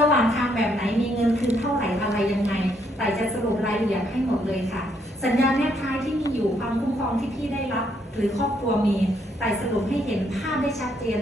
ระหว่างทางแบบไหนมีเงินคืนเท่าไหร่อะไรยังไงแต่จะสรุปรายละเอียดให้หมดเลยค่ะ สัญญาแนบท้ายที่มีอยู่ความคุ้มครองที่พี่ได้รับ หรือครอบครัวมีแต่สรุปให้เห็นภาพได้ชัดเจน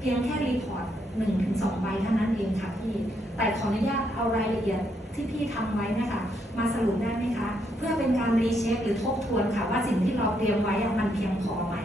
เพียงแค่รีพอร์ตหนึ่งถึงสองใบเท่านั้นเองค่ะพี่ แต่ขออนุญาตเอารายละเอียดที่พี่ทำไว้นะคะมาสรุปได้ไหมคะ เพื่อเป็นการรีเช็คหรือทบทวนค่ะว่าสิ่งที่เราเตรียมไว้มันเพียงพอไหม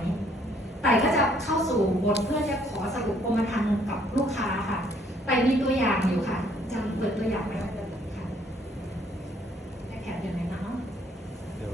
แต่ก็จะเข้าสู่บทเพื่อจะขอสรุปกรมธรรม์กับลูกค้าค่ะ แต่มีตัวอย่างอยู่ค่ะจะเปิดตัวอย่างไว้ค่ะได้แผนอยู่ไหนเนาะเดี๋ยว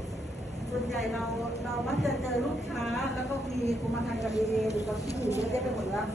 ส่วนใหญ่เราเรามักจะเจอลูกค้าแล้วก็มีกรมธรรม์กับดีเอหรือกับที่อื่นเยอะแยะไปหมดแล้ว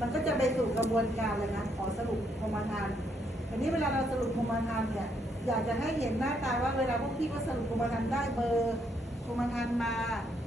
มันก็จะไปสู่กระบวนการเลยนะขอสรุปกรมธรรม์ทีนี้เวลาเราสรุปกรมธรรม์เนี่ยอยากจะให้เห็นหน้าตาว่าเวลาพวกพี่ก็สรุปกรมธรรม์ได้เบอร์กรมธรรม์มา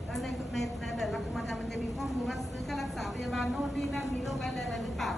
แล้วในในในแต่ละกรมธรรม์มันจะมีข้อมูลว่าซื้อค่ารักษาพยาบาลโน่นนี่นั่นมีโรคอะไรอะไรหรือเปล่า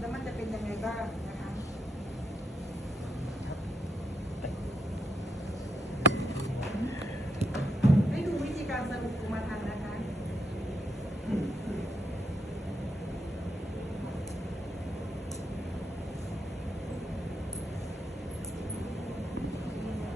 แล้วมันจะเป็นยังไงบ้างนะคะให้ดูวิธีการสรุปกรมธรรม์นะคะ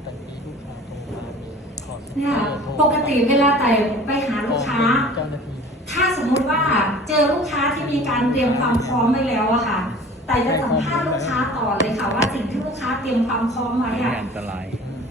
ตอนนี้ลูกค้าโทรมามีขอ เนี่ยปกติเวลาแต่ไปหาลูกค้า อลูกค้าที่มีการเตรียมความพร้อมไว้แล้วอะค่ะ แต่จะสัมภาษณ์ลูกค้าต่อเลยค่ะ ว่าสิ่งที่ลูกค้าเตรียมความพร้อมไว้อะอันตราย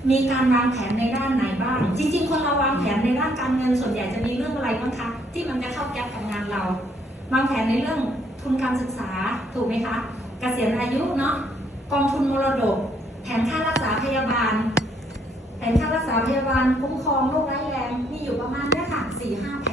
มีการวางแผนในด้านไหนบ้าง จริง ๆ คนเราวางแผนในด้านการเงินส่วนใหญ่จะมีเรื่องอะไรบ้างคะที่มันจะเข้าแก๊ปกับงานเรา วางแผนในเรื่องทุนการศึกษาถูกไหมคะเกษียณอายุเนาะกองทุนมรดก แผนค่ารักษาพยาบาล แผนค่ารักษาพยาบาลคุ้มครองโรคร้ายแรงมีอยู่ประมาณเนี้ยค่ะสี่ห้าแผน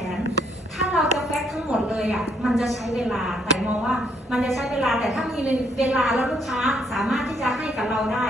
ถ้าเราจะแฟกทั้งหมดเลยอะมันจะใช้เวลาแต่มองว่ามันจะใช้เวลาแต่ถ้ามีเวลาแล้วลูกค้าสามารถที่จะให้กับเราได้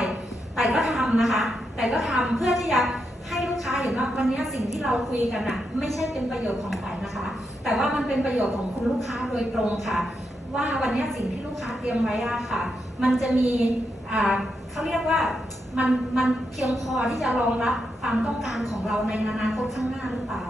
แต่ก็ทำนะคะ แต่ก็ทำเพื่อที่จะให้ลูกค้าเห็นว่าวันนี้สิ่งที่เราคุยกันอะไม่ใช่เป็นประโยชน์ของใครนะคะ แต่ว่ามันเป็นประโยชน์ของคุณลูกค้าโดยตรงค่ะ ว่าวันนี้สิ่งที่ลูกค้าเตรียมไว้อะค่ะ มันจะมีอ่าเขาเรียกว่ามันมันเพียงพอที่จะรองรับความต้องการของเราในอนาคตข้างหน้าหรือเปล่า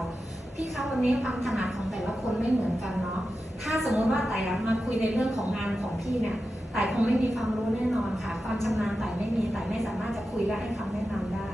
พี่คะวันนี้ความถนัดของแต่ละคนไม่เหมือนกันเนาะถ้าสมมติว่าแต่มาคุยในเรื่องของงานของพี่เนี่ยแต่คงไม่มีความรู้แน่นอนค่ะ ความชำนาญแต่ไม่มีแต่ไม่สามารถจะคุยและให้คำแนะนำได้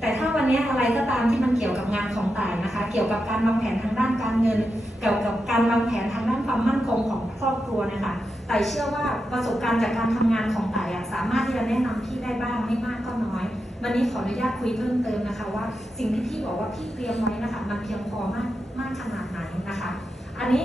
แต่ถ้าวันนี้อะไรก็ตามที่มันเกี่ยวกับงานของแต่ายนะคะ เกี่ยวกับการวางแผนทางด้านการเงิน เกี่ยวกับการวางแผนทางด้านความมั่นคงของครอบครัวนะคะแต่เชื่อว่าประสบการณ์จากการทำงานของแต่ายสามารถที่จะแนะนำพี่ได้บ้างไม่มากก็น้อย วันนี้ขออนุญาตคุยเพิ่มเติมนะคะ ว่าสิ่งที่พี่บอกว่าพี่เตรียมไว้นะคะ มันเพียงพอมากมากขนาดไหนนะคะ อันนี้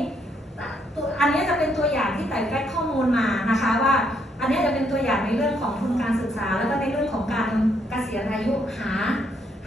ตัวอันนี้จะเป็นตัวอย่างที่แต่แฟกข้อมูลมานะคะว่า อันนี้จะเป็นตัวอย่างในเรื่องของทุนการศึกษา แล้วก็ในเรื่องของการเกษียณอายุหา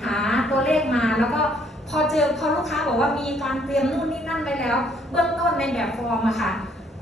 หาตัวเลขมาแล้วก็พอเจอพอลูกค้าบอกว่ามีการเตรียมนู่นนี่นั่นไปแล้ว เบื้องต้นในแบบฟอร์มอะค่ะ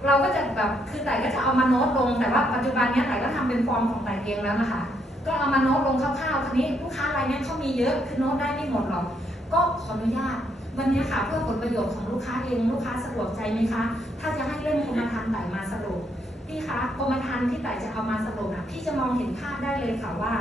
เราก็จะแบบคือแต่ก็จะเอามาโน้ตลงแต่ว่าปัจจุบันนี้ยแต่ก็ทำเป็นฟอร์มของแต่เองแล้วนะคะ ก็เอามาโน้ตลงคร่าวๆทีนี้ลูกค้ารายนี้เขามีเยอะคือโน้ตได้ไม่หมดหรอกก็ขออนุญาต วันนี้ค่ะเพื่อผลประโยชน์ของลูกค้าเองลูกค้าสะดวกใจไหมคะ ถ้าจะให้เล่มกรมธรรม์ไต่มาสรุปพี่คะกรมธรรม์ที่ไต่จะเอามาสรุปนะพี่จะมองเห็นภาพได้เลยค่ะว่า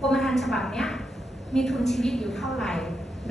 กรมธรรม์ฉบับเนี้ยมีทุนชีวิตอยู่เท่าไหร่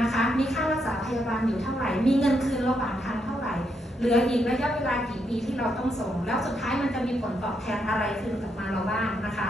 นะคะ มีค่ารักษาพยาบาลอยู่เท่าไหร่ มีเงินคืนระหว่างทางเท่าไหร่ เหลืออีกระยะเวลากี่ปีที่เราต้องส่ง แล้วสุดท้ายมันจะมีผลตอบแทนอะไรคืนกลับมาเราบ้างนะคะ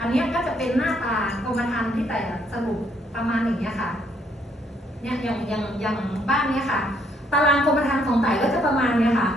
อันนี้ก็จะเป็นหน้าตากรมธรรม์ที่แต่สรุปประมาณอย่างเงี้ยค่ะเนี่ยอย่างอย่างอย่างบ้านเนี้ยค่ะ ตารางกรมธรรม์ของไต่ก็จะประมาณเนี้ยค่ะ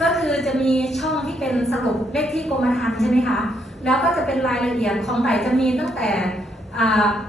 ก็คือจะมีช่องที่เป็นสรุปเลขที่กรมธรรม์ใช่ไหมคะแล้วก็จะเป็นรายละเอียดของไต่จะมีตั้งแต่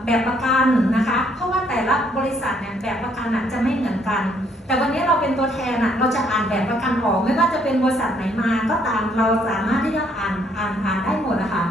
แบบประกันนะคะ เพราะว่าแต่ละบริษัทเนี่ยแบบประกันจะไม่เหมือนกัน แต่วันนี้เราเป็นตัวแทนอะเราจะอ่านแบบประกันออกไม่ว่าจะเป็นบริษัทไหนมาก็ตามเราสามารถที่จะอ่านอ่านอ่านได้หมดนะคะ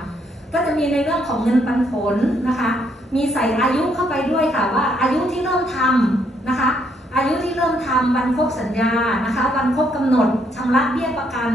ก็จะมีในเรื่องของเงินปันผลนะคะ มีใส่อายุเข้าไปด้วยค่ะว่าอายุที่เริ่มทำนะคะ อายุที่เริ่มทำวันครบสัญญานะคะ วันครบกำหนดชำระเบี้ยประกัน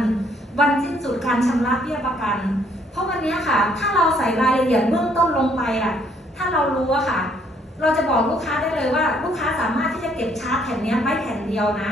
วันสิ้นสุดการชำระเบี้ยประกัน เพราะวันนี้ค่ะ ถ้าเราใส่รายละเอียดเบื้องต้นลงไปอะถ้าเรารู้อะค่ะ เราจะบอกลูกค้าได้เลยว่า ลูกค้าสามารถที่จะเก็บชาร์จแผ่นนี้ไว้แผ่นเดียวนะ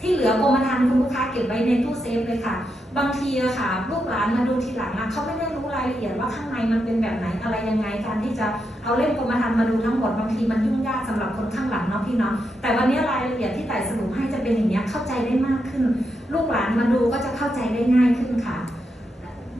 ที่เหลือกรมธรรม์คุณลูกค้าเก็บไว้ในตู้เซฟเลยค่ะ บางทีอะค่ะ ลูกหลานมาดูทีหลังอะเขาไม่ได้รู้รายละเอียดว่าข้างในมันเป็นแบบไหนอะไรยังไงการที่จะเอาเล่มกรมธรรม์มาดูทั้งหมดบางทีมันยุ่งยากสำหรับคนข้างหลังเนาะพี่เนาะแต่วันนี้รายละเอียดที่ไต่สรุปให้จะเป็นอย่างเนี้ยเข้าใจได้มากขึ้น ลูกหลานมาดูก็จะเข้าใจได้ง่ายขึ้นค่ะ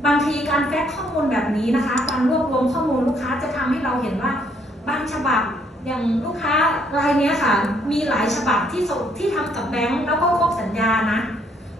บางทีการแฟกข้อมูลแบบนี้นะคะ การรวบรวมข้อมูลลูกค้าจะทำให้เราเห็นว่าบางฉบับ อย่างลูกค้ารายนี้ค่ะ มีหลายฉบับที่ส่งที่ทำกับแบงก์แล้วก็ครบสัญญานะ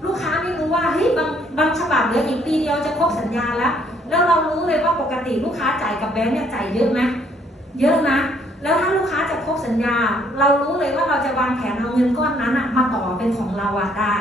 ลูกค้าไม่รู้ว่าเฮ้ยบางบางฉบับเหลืออีกปีเดียวจะครบสัญญาแล้วแล้วเรารู้เลยว่าปกติลูกค้าจ่ายกับแบงก์เนี่ยจ่ายเยอะไหมเยอะนะ แล้วถ้าลูกค้าจะครบสัญญา เรารู้เลยว่าเราจะวางแผนเอาเงินก้อนนั้นอะมาต่อเป็นของเราอะได้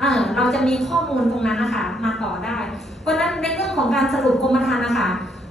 เออเราจะมีข้อมูลตรงนั้นนะคะมาต่อได้ เพราะฉะนั้นในเรื่องของการสรุปกรมธรรม์นะคะ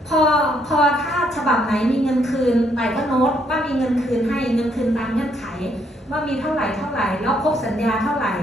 พอพอถ้าฉบับไหนมีเงินคืนไต่ก็โน้ตว่ามีเงินคืนให้เงินคืนตามเงื่อนไข ว่ามีเท่าไหร่เท่าไหร่ แล้วครบสัญญาเท่าไหร่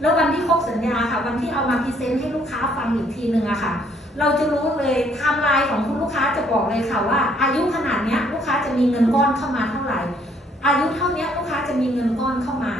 แล้ววันที่ครบสัญญาค่ะ วันที่เอามาพรีเซนต์ให้ลูกค้าฟังอีกทีหนึ่งอะค่ะ เราจะรู้เลยไทม์ไลน์ของคุณลูกค้าจะบอกเลยค่ะว่า อายุขนาดเนี้ยลูกค้าจะมีเงินก้อนเข้ามาเท่าไหร่ อายุเท่านี้ลูกค้าจะมีเงินก้อนเข้ามา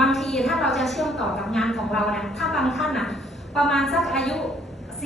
บางทีถ้าเราจะเชื่อมต่อกับงานของเราเนี่ยถ้าบางท่านอะประมาณสักอายุ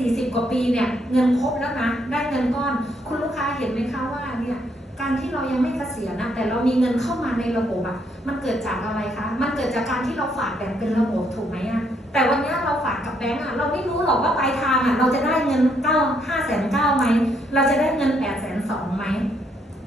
40 กว่าปีเนี่ยเงินครบแล้วนะได้เงินก้อน คุณลูกค้าเห็นไหมคะว่าเนี่ยการที่เรายังไม่เกษียณนะแต่เรามีเงินเข้ามาในระบบอะมันเกิดจากอะไรคะ มันเกิดจากการที่เราฝากแบบเป็นระบบถูกไหมอะแต่วันนี้เราฝากกับแบงก์อะเราไม่รู้หรอกว่าปลายทางอะเราจะได้เงินเก้าห้าแสนเก้าไหมเราจะได้เงินแปดแสนสองไหม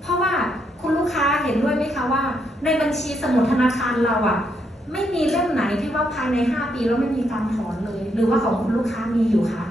เพราะว่าคุณลูกค้าเห็นด้วยไหมคะว่า ในบัญชีสมุดธนาคารเราอะไม่มีเล่มไหนที่ว่าภายใน 5 ปีแล้วไม่มีการถอนเลย หรือว่าของคุณลูกค้ามีอยู่คะ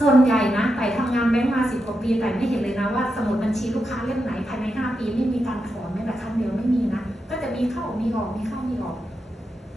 ส่วนใหญ่นะแต่ทำงานแบงก์มาสิบกว่าปีแต่ไม่เห็นเลยนะว่าสมุดบัญชีลูกค้าเล่มไหนภายใน 5 ปีไม่มีการถอนแม้แต่ครั้งเดียวไม่มีนะ ก็จะมีเข้ามีออกมีเข้ามีออก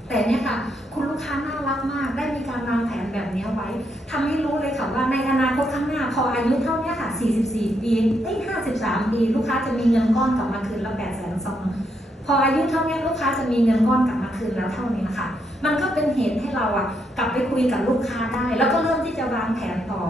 แต่เนี่ยค่ะ คุณลูกค้าน่ารักมาก ได้มีการวางแผนแบบนี้ไว้ทำให้รู้เลยค่ะว่าในอนาคตข้างหน้าพออายุเท่านี้ค่ะ 44 ปีเอ้ย53 ปี ลูกค้าจะมีเงินก้อนกลับมาคืนละ8แสนสอง พออายุเท่านี้ลูกค้าจะมีเงินก้อนกลับมาคืนแล้วเท่านี้ค่ะมันก็เป็นเหตุให้เราอะกลับไปคุยกับลูกค้าได้ แล้วก็เริ่มที่จะวางแผนต่อ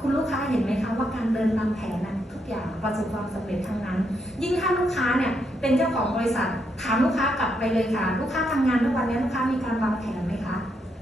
คุณลูกค้าเห็นไหมคะว่าการเดินตามแผนนะทุกอย่างประสบความสำเร็จทั้งนั้น ยิ่งถ้าลูกค้าเนี่ยเป็นเจ้าของบริษัทถามลูกค้ากลับไปเลยค่ะ ลูกค้าทำงานทุกวันนี้ลูกค้ามีการวางแผนไหมคะ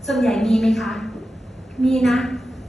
ส่วนใหญ่มีไหมคะ มีนะ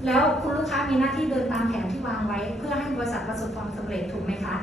แล้วคุณลูกค้ามีหน้าที่เดินตามแผนที่วางไว้ เพื่อให้บริษัทประสบความสำเร็จถูกไหมคะ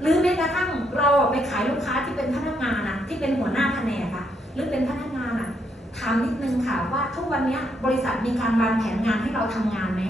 หรือแม้กระทั่งเราไปขายลูกค้าที่เป็นพนักงานอะที่เป็นหัวหน้าแผนกอะหรือเป็นพนักงานอะถามนิดนึงค่ะว่าทุกวันนี้บริษัทมีการวางแผนงานให้เราทำงานไหม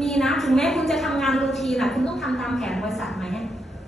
มีนะถึงแม้คุณจะทำงานรูทีนะคุณต้องทำตามแผนบริษัทไหม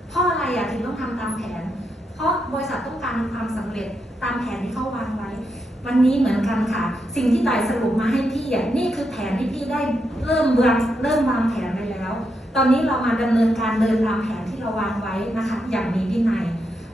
เพราะอะไรอะถึงต้องทำตามแผน เพราะบริษัทต้องการความสำเร็จตามแผนที่เขาวางไว้ วันนี้เหมือนกันค่ะ สิ่งที่ต่ายสรุปมาให้พี่อะนี่คือแผนที่พี่ได้เริ่มวางเริ่มวางแผนไปแล้ว ตอนนี้เรามาดำเนินการเดินตามแผน เราวางไว้นะคะอย่างมีวินัย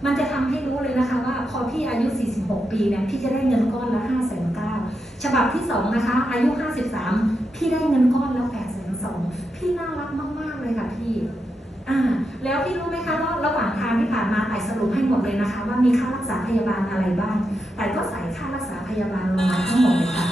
มันจะทำให้รู้เลยนะคะว่าพอพี่อายุ 46 ปีเนี่ยพี่จะได้เงินก้อนละ5 9 0 0 0ฉบับที่2นะคะอายุ 53 พี่ได้เงินก้อนแล้ว8 2 0 0 0พี่น่ารักมาก ๆ เลยค่ะพี่อ่าแล้วพี่รู้ไหมคะว่าระหว่างทางที่ผ่านมาไต่สรุปให้หมดเลยนะคะ ว่ามีค่ารักษาพยาบาลอะไรบ้างแต่ก็ใส่ค่ารักษาพยาบาลลงมาทั้งหมดเลยค่ะ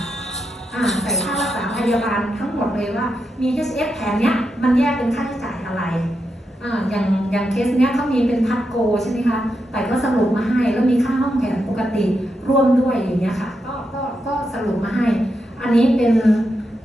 อ่าใส่ค่ารักษาพยาบาลทั้งหมดเลยว่ามี HF แผนเนี้ยมันแยกเป็นค่าใช้จ่ายอะไร อย่างอย่างเคสเนี้ยเขามีเป็นพัดโกใช่ไหมคะแต่ก็สรุปมาให้แล้วมีค่าห้องแผนปกติร่วมด้วยอย่างเงี้ยค่ะ ก็ก็ก็สรุปมาให้ อันนี้เป็น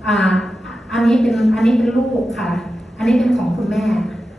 อ่าอันนี้เป็นอันนี้เป็นลูกค่ะ อันนี้เป็นของคุณแม่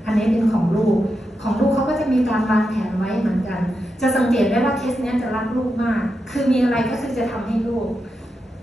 อันนี้เป็นของลูก ของลูกเขาก็จะมีการวางแผนไว้เหมือนกัน จะสังเกตได้ว่าเคสเนี้ยจะรักลูกมาก คือมีอะไรก็คือจะทำให้ลูก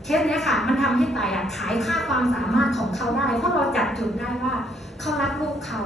เคสเนี้ยค่ะ มันทำให้ไต่อะขายค่าความสามารถของเขาได้ เพราะเราจับจุดได้ว่าเขารักลูกเขา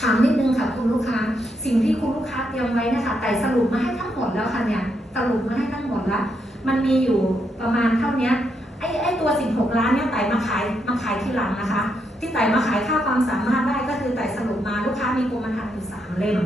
ถามนิดนึงค่ะคุณลูกค้า สิ่งที่คุณลูกค้าเตรียมไว้นะคะไต่สรุปมาให้ทั้งหมดแล้วค่ะเนี่ยสรุปมาให้ทั้งหมดแล้วมันมีอยู่ประมาณเท่านี้ไอ้ไอ้ตัว 16 ล้านเนี่ยไต่มาขายมาขายที่หลังนะคะ ที่ไต่มาขายค่าความสามารถได้ก็คือไต่สรุปมาลูกค้ามีกรมธรรม์อยู่สามเล่ม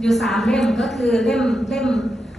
อยู่สามเล่มก็คือเล่มเล่ม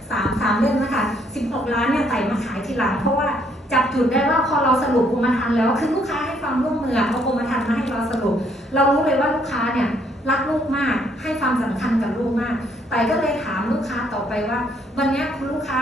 สามสามเล่มนะคะ16 ล้านเนี่ยไต่มาขายทีหลัง เพราะว่าจับจุดได้ว่าพอเราสรุปกรมธรรม์แล้วคือลูกค้าให้ความร่วมมือเอากรมธรรม์มาให้เราสรุป เรารู้เลยว่าลูกค้าเนี่ย รักลูกมาก ให้ความสำคัญกับลูกมากแต่ก็เลยถามลูกค้าต่อไปว่า วันนี้คุณลูกค้า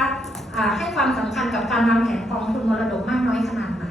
ให้ความสำคัญกับการวางแผนกองทุนมรดกมากน้อยขนาดไหน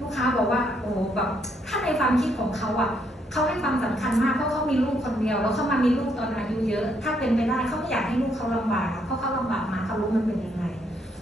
ลูกค้าบอกว่าโอ้แบบถ้าในความคิดของเขาอะเขาให้ความสำคัญมากเพราะเขามีลูกคนเดียว แล้วเขามามีลูกตอนอายุเยอะ ถ้าเป็นไปได้เขาไม่อยากให้ลูกเขาลำบากเพราะเขาลำบากมาเขารู้มันเป็นยังไง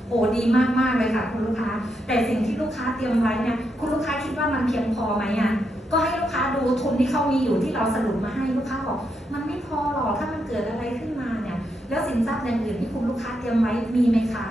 โอ้ดีมากมากๆเลยค่ะ คุณลูกค้า แต่สิ่งที่ลูกค้าเตรียมไว้เนี่ยคุณลูกค้าคิดว่ามันเพียงพอไหมอะ ก็ให้ลูกค้าดูทุนที่เขามีอยู่ที่เราสรุปมาให้ลูกค้าบอก มันไม่พอหรอกถ้ามันเกิดอะไรขึ้นมาเนี่ย แล้วสินทรัพย์อย่างอื่นที่คุณลูกค้าเตรียมไว้มีไหมคะ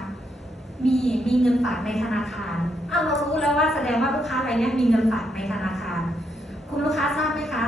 มีมีเงินฝากในธนาคารอ้าวเรารู้แล้วว่าแสดงว่าลูกค้ารายเนี้ยมีเงินฝากในธนาคาร คุณลูกค้าทราบไหมคะ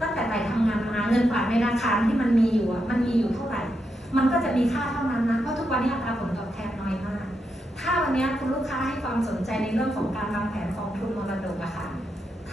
ตั้งแต่ไหนทำงานมาเงินฝากในธนาคารที่มันมีอยู่อะมันมีอยู่เท่าไหร่ มันก็จะมีค่าเท่านั้นนะเพราะทุกวันนี้อัตราผลตอบแทนน้อยมาก ถ้าวันนี้คุณลูกค้าให้ความสนใจในเรื่องของการวางแผนกองทุนมรดกอะค่ะ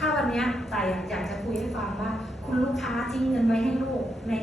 ถ้าวันนี้แต่อยากจะคุยให้ฟังว่า คุณลูกค้าทิ้งเงินไว้ให้ลูกใน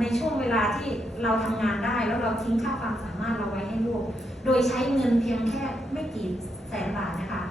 ในช่วงเวลาที่เราทำงานได้ แล้วเราทิ้งค่าความสามารถเราไว้ให้ลูก โดยใช้เงินเพียงแค่ไม่กี่แสนบาทนะคะ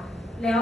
แล้ว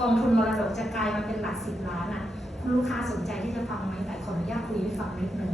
กองทุนมรดกจะกลายมาเป็นหลักสิบล้านอะคุณลูกค้าสนใจที่จะฟังไหมแต่ขออนุญาตคุยให้ฟังนิดนึง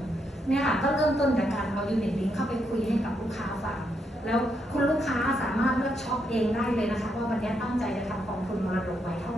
เนี่ยค่ะก็เริ่มต้นจากการเอายูนิตลิงเข้าไปคุยให้กับลูกค้าฟังแล้วคุณลูกค้าสามารถเลือกช็อปเองได้เลยนะคะ ว่าวันนี้ตั้งใจจะทำกองทุนมรดกไว้เท่า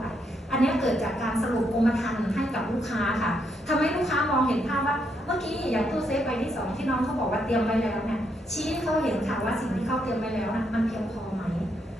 นนี้เกิดจากการสรุปกรมธรรม์ให้กับลูกค้าค่ะทำให้ลูกค้ามองเห็นภาพว่า เมื่อกี้อย่างตู้เซฟใบที่สองที่น้องเขาบอกว่าเตรียมไว้แล้วเนี่ยชี้ให้เขาเห็นค่ะว่าสิ่งที่เขาเตรียมไว้แล้วนะมันเพียงพอไหม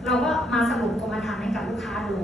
เราก็มาสรุปกรมธรรม์ให้กับลูกค้าดู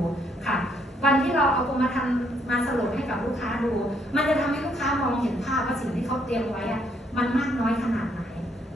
ค่ะ วันที่เราเอากรมธรรม์มาสรุปให้กับลูกค้าดู มันจะทำให้ลูกค้ามองเห็นภาพว่าสิ่งที่เขาเตรียมไว้อะมันมากน้อยขนาดไหน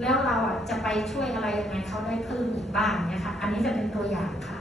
แล้วเราอะจะไปช่วยอะไรยังไงเขาได้เพิ่มอีกบ้างเนี่ยค่ะ อันนี้จะเป็นตัวอย่างค่ะ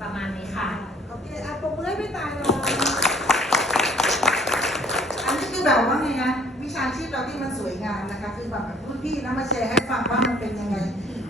ประมาณนี้ค่ะ โอเคอะปรบมือให้พี่ตายหน่อยอันนี้คือแบบว่าไงนะวิชาชีพเราที่มันสวยงามนะคะ คือแบบรุ่นพี่นะมาแชร์ให้ฟังว่ามันเป็นยังไง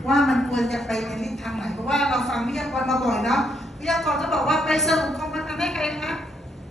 ว่ามันควรจะไปในทิศทางไหนเพราะว่าเราฟังวิทยากรมาบ่อยเนาะวิทยากรก็บอกว่าไปสรุปกรมธรรม์ให้ใครนะคะ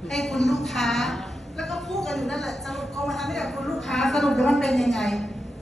ให้คุณลูกค้า แล้วก็พูดกันอยู่นั่นแหละสรุปกรมธรรม์ให้กับคุณลูกค้าสรุปแล้วมันเป็นยังไง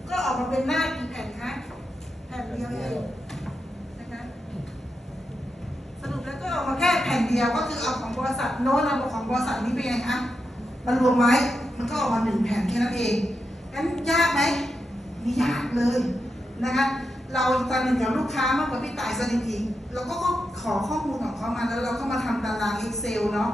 ก็ออกมาเป็นหน้ากี่แผ่นคะแผ่นเดียวเองนะคะ สรุปแล้วก็ แผ่นเดียวก็คือเอาของบริษัทโน้นเอาของบริษัทนี้ไปไงคะมารวมไว้มันก็ออกมาหนึ่งแผ่นแค่นั้นเองงั้นยากไหมไม่ยากเลยนะคะเราตอนหนึ่งกับลูกค้ามากกว่าพี่ต่ายสนิทอีกเราก็ขอข้อมูลของเขามาแล้วเราก็มาทำตาราง Excel เนาะ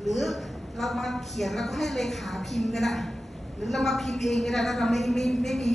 หรือเรามาเขียนแล้วก็ให้เลขาพิมพ์ก็ได้หรือเรามาพิมพ์เองก็ได้ถ้าเราไม่ไม่ไม่มี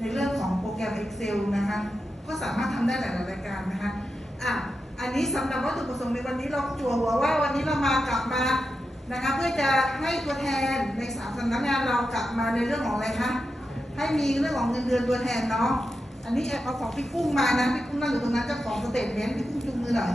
ในเรื่องของโปรแกรม Excel นะคะก็สามารถทำได้หลายๆรายการนะคะอะ อันนี้สำหรับวัตถุประสงค์ในวันนี้เราจั่วหัวว่าวันนี้เรามากลับมานะคะเพื่อจะให้ตัวแทนในสามสำนักงานเรากลับมาในเรื่องของอะไรคะให้มีเรื่องของเงินเดือนตัวแทนเนาะอันนี้แอบเอาของพี่กุ้งมานะพี่กุ้งนั่งอยู่ตรงนั้นเจ้าของสเตทเมนต์พี่กุ้งจุงมือหน่อย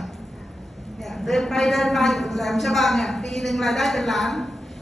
เนี่ยเดินไปเดินมาอยู่แหลมฉบังเนี่ยปีหนึ่งรายได้เป็นล้าน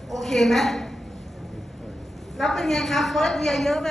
โอเคไหมแล้วเป็นไงคะเฟิร์สเยียเยอะไหม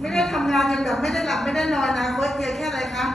ไม่ได้ทำงานยังแบบไม่ได้หลับไม่ได้นอนนะเฟิร์สเยียแค่อะไรคะ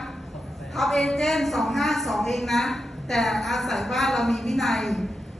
ท็อปเอเจนต์252 เองนะ แต่อาศัยว่าเรามีวินัย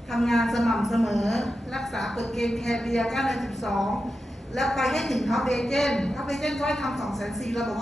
ทำงานสม่ำเสมอ รักษาเปิดเกณฑ์แคเรีย9ใน12 และไปให้ถึงท็อปเอเจนต์ท็อปเอเจนต์ช่วยทำ2 4 0 0 0ระบบ